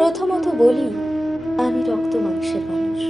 প্রথমত বলি, আমি রক্ত মাংসের মানুষ।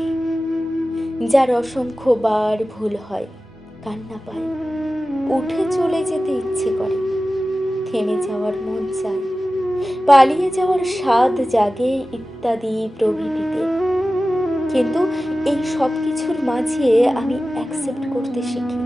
যার অসংখ্য বার ভুল হয়, কান্না পায়, উঠে চলে যেতে ইচ্ছে করে। থেমে যাওয়ার মন চায়, পালিয়ে যাওয়ার স্বাদ জাগে ইত্যাদি প্রভৃতিতে। কিন্তু এই সব কিছুর মাঝে আমি অ্যাকসেপ্ট করতে শিখি।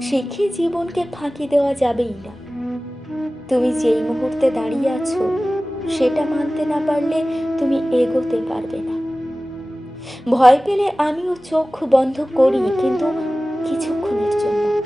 শিখে জীবনকে ফাঁকি দেওয়া যাবেই না। তুমি যেই মুহূর্তে দাঁড়িয়ে আছো সেটা মানতে না পারলে তুমি এগোতে পারবে না। ভয় পেলে আমিও চোখ বন্ধ করি, কিন্তু কিছুক্ষণের জন্য।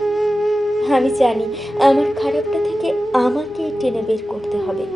আমি জানি আমার খারাপটা থেকে আমাকে টেনে বের করতে হবে।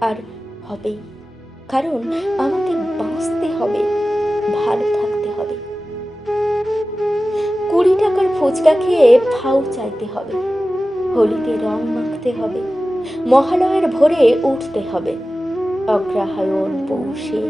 আর হবেই। কারণ আমাকে বাঁচতে হবে, ভালো থাকতে হবে। কুড়ি টাকার ফুচকা খেয়ে ফাউ চাইতে হবে। হোলিতে রং মাখতে হবে। মহালয়ের ভোরে উঠতে হবে। অগ্রহায়ণ পৌষে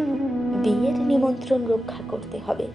বিয়ের নিমন্ত্রণ রক্ষা করতে হবে।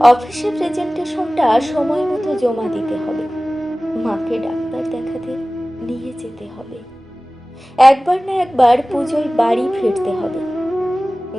অফিসে প্রেজেন্টেশনটা সময় মতো জমা দিতে হবে। মাকে ডাক্তার দেখাতে নিয়ে যেতে হবে। একবার না একবার পুজোয় বাড়ি ফিরতে হবে।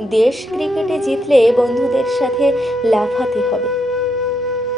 দেশ ক্রিকেটে জিতলে বন্ধুদের সাথে লাফাতে হবে।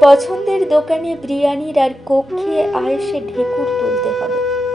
পছন্দের দোকানে বিরিয়ানির আর কোক খেয়ে আয়েসে ঢেকুর তুলতে হবে।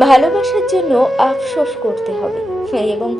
ভালোবাসার জন্য আফসোস করতে হবে। এবং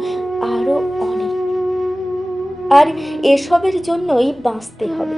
আরও অনেক। আর এসবের জন্যই বাঁচতে হবে।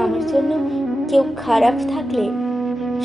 আমার জন্য কেউ খারাপ থাকলে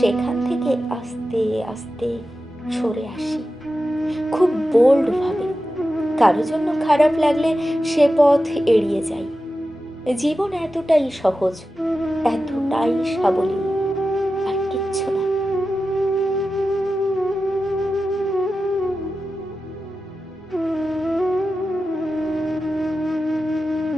সেখান থেকে আস্তে আস্তে সরে আসি। খুব বোল্ড ভাবে কারও জন্য খারাপ লাগলে সে পথ এড়িয়ে যাই। জীবন এতটাই সহজ, এতটাই সাবলীল।